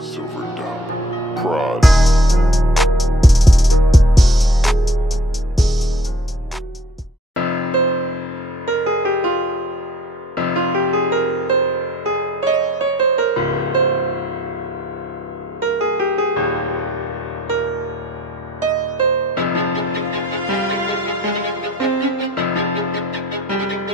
Silver Dot. Prod.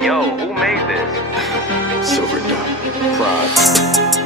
Yo, who made this? Silver Dot. Prod.